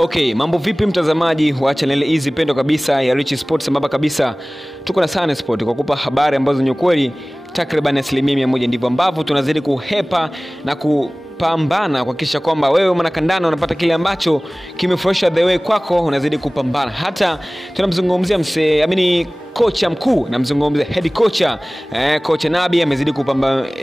Okay, mambo vipi mtazamaji wa channel hizi pendo kabisa ya Rich Sports sambamba kabisa. Tuko na Sun Sport kwa kupa habari ambazo ni ukweli takriban asilimia mia moja. Ndivyo ambavyo tunazidi kuhepa na ku kupambana kuhakikisha kwamba wewe mwanakandana unapata kile ambacho kimefurahisha the way kwako, unazidi kupambana. Hata tunamzungumzia mse amini kocha mkuu namzungumzia head kocha eh, kocha Nabi amezidi kupamba,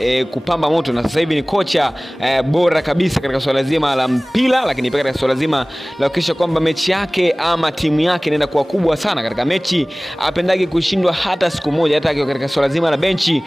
eh, kupamba moto na sasa hivi ni kocha eh, bora kabisa katika swala zima la mpira, lakini pia katika swala zima la kuhakikisha kwamba mechi yake ama timu yake inaenda kuwa kubwa sana katika mechi. Apendagi kushindwa hata siku moja, hata akiwa katika swala zima la benchi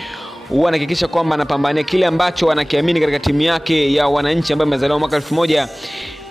huwa anahakikisha kwamba anapambania kile ambacho anakiamini katika timu yake ya wananchi ambayo amezaliwa mwaka elfu moja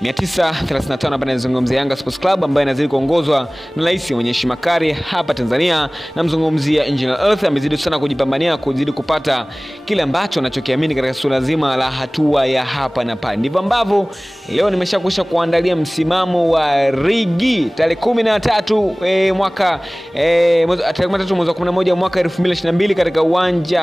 935 hapa nazungumzia Yanga Sports Club ambaye inazidi kuongozwa na rais mwenye heshima kali hapa Tanzania. Namzungumzia Engineer Earth, amezidi sana kujipambania kuzidi kupata kile ambacho anachokiamini katika suala zima la hatua ya hapa na pale. Ndivyo ambavyo leo nimeshakusha kuandalia msimamo wa ligi tarehe kumi na tatu e, mwaka e, tarehe kumi na tatu mwezi wa 11 mwaka 2022 katika uwanja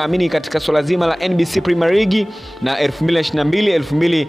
amini katika suala zima la NBC Premier League na 2022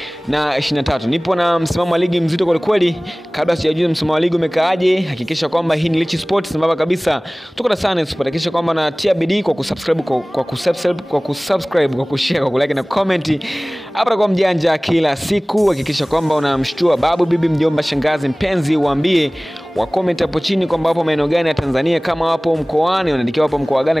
2023 nipo na msimamo wa ligi mzito kwa kweli. Kabla sijajua msimamo wa ligi umekaaje, hakikisha kwamba hii ni Lichi Sports sambamba kabisa. Tuko na Sun Sport, hakikisha kwamba unatia bidii kwa kusubscribe kwa, kwa kusubscribe kwa kusubscribe kwa kushare kwa kulike na comment hapa kwa mjanja kila siku. Hakikisha kwamba unamshtua babu, bibi, mjomba, shangazi, mpenzi, waambie wa comment hapo chini kwamba wapo maeneo gani ya Tanzania, kama wapo mkoani unaandikia wapo mkoa gani,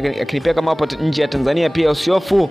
lakini pia kama wapo nje ya Tanzania pia usiofu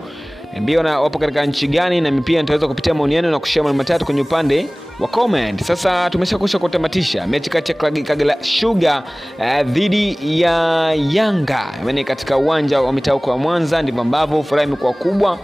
niambie na wapo katika nchi gani, na pia nitaweza kupitia maoni yenu na kushare maoni matatu kwenye upande wa comment. Sasa tumeshakusha kutamatisha mechi kati ya Kagera Sugar uh, dhidi ya Yanga yaani katika uwanja wa mitaa wa Mwanza. Ndivyo ambavyo furaha imekuwa kubwa,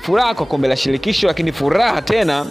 furaha kwa kombe la shirikisho, lakini furaha tena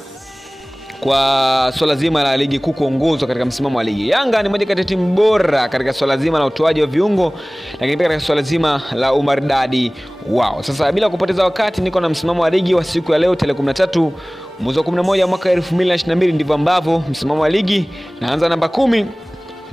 kwa swala zima la ligi kuu kuongozwa katika msimamo wa ligi. Yanga ni moja kati ya timu bora katika swala zima la utoaji wa viungo, lakini pia katika swala zima la umaridadi wao. Sasa bila kupoteza wakati, niko na msimamo wa ligi wa siku ya leo tarehe 13 mwezi wa 11 mwaka 2022. Ndivyo ambavyo msimamo wa ligi naanza namba kumi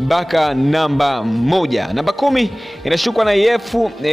mpaka namba moja. Namba kumi inashukwa na Yefu, e,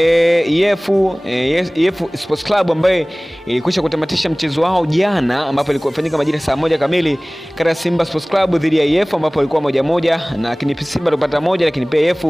Yefu, e, Yefu Sports Club ambaye ilikwisha kutamatisha mchezo wao jana, ambapo ilikuwa ifanyika majira saa moja kamili kati ya Simba Sports Club dhidi ya Yefu ambapo ilikuwa moja moja, lakini Simba ilipata moja, lakini pia EF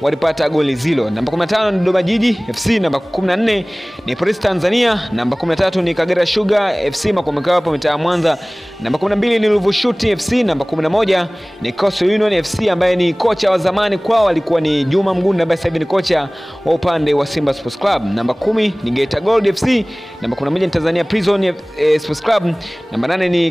walipata goli zilo. Namba 15 ni Dodoma Jiji FC, namba 14 ni Police Tanzania, namba 13 ni Kagera Sugar FC makomekao hapo mitaa Mwanza, namba 12 ni Ruvu Shooting FC, namba 11 ni Coastal Union FC ambaye ni kocha wa zamani kwao alikuwa ni Juma Mgunda ambaye sasa hivi ni kocha wa upande wa Simba Sports Club. Namba 10 ni Geita Gold FC, namba 11 ni Tanzania Prison eh, Sports Club, namba 8 ni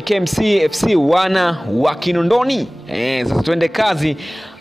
KMC FC wana wa Kinondoni. Eh, sasa tuende kazi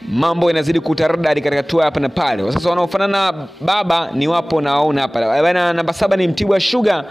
mambo yanazidi kutaradadi katika tua hapa na pale. Sasa wanaofanana baba ni wapo na waona hapa bana. Namba saba ni Mtibwa Sugar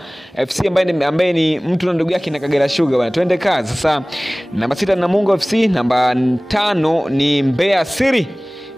FC ambaye ni, ambaye ni mtu na ndugu yake na Kagera Sugar bana, twende kazi sasa. Namba sita Namungo FC, namba tano ni Mbeya City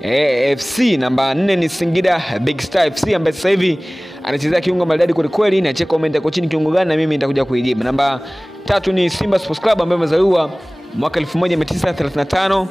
e, FC, namba nne ni Singida Big Star FC ambaye sasa hivi anachezea kiungo maridadi kweli kweli, na cheka comment yako chini kiungo gani, na mimi nitakuja kuijibu. Namba tatu ni Simba Sports Club ambaye amezaliwa mwaka 1935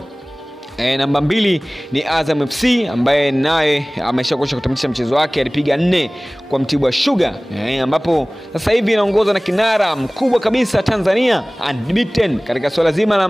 E, namba mbili ni Azam FC ambaye naye ameshakwisha kutamatisha mchezo wake, alipiga nne kwa Mtibwa Sugar. E, ambapo sasa hivi inaongozwa na kinara mkubwa kabisa Tanzania unbeaten katika swala zima la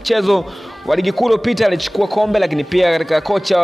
mchezo wa ligi kuu uliopita alichukua kombe, lakini pia katika kocha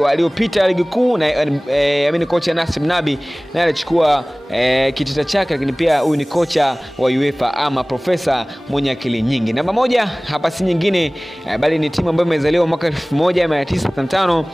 waliopita wa, ligi kuu na e, amini kocha Nasib Nabi naye alichukua e, kitita chake, lakini pia huyu ni kocha wa UEFA ama profesa mwenye akili nyingi. Namba moja hapa si nyingine e, bali ni timu ambayo imezaliwa mwaka 1965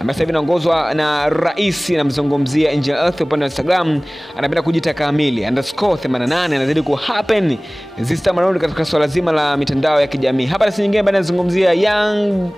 ambaye sasa hivi inaongozwa na rais, namzungumzia Angel Earth. Upande wa Instagram anapenda kujita kamili underscore 88 anazidi ku happen this time around katika swala zima la mitandao ya kijamii. Hapa si nyingine bali nazungumzia Young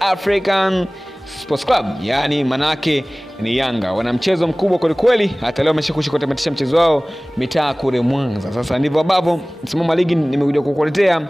African Sports Club, yaani manake ni Yanga. Wana mchezo mkubwa kwelikweli, kweli, hata leo wameshakwisha kutamatisha mchezo wao mitaa kule Mwanza. Sasa ndivyo ambavyo msimamo wa ligi nimekuja kukuletea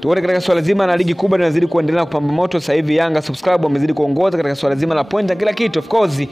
tuone katika swala zima la ligi kubwa linazidi kuendelea kupamba moto. Sasa hivi Yanga Subscribe wamezidi kuongoza katika swala zima la pointa, kila kitu. Of course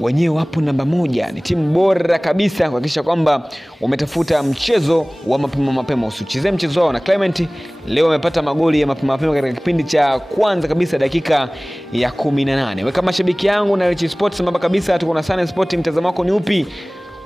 wenyewe wapo namba moja, ni timu bora kabisa kuhakikisha kwamba wametafuta mchezo wa mapema mapema. Usichezee mchezo wao na Clement. Leo wamepata magoli ya mapema mapema katika kipindi cha kwanza kabisa, dakika ya 18. Weka mashabiki yangu na Rich Sports sambamba kabisa, tuko na Sun Sport, mtazamo wako ni upi?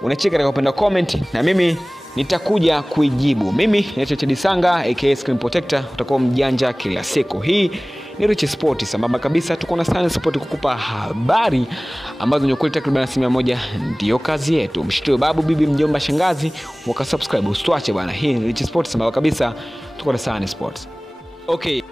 Unacheka katika upande wa comment, na mimi nitakuja kuijibu. Mimi naitwa Chedi Sanga aka Screen Protector, utakuwa mjanja kila siku. Hii ni Rich Sport, sambamba kabisa tuko na sana Sport kukupa habari ambazo ni ukweli takriban asilimia moja, ndio kazi yetu. Mshitue babu, bibi, mjomba, shangazi, wakasubscribe, usituache bwana. Hii ni Rich Sport, sambamba kabisa tuko na sana Sport. Okay.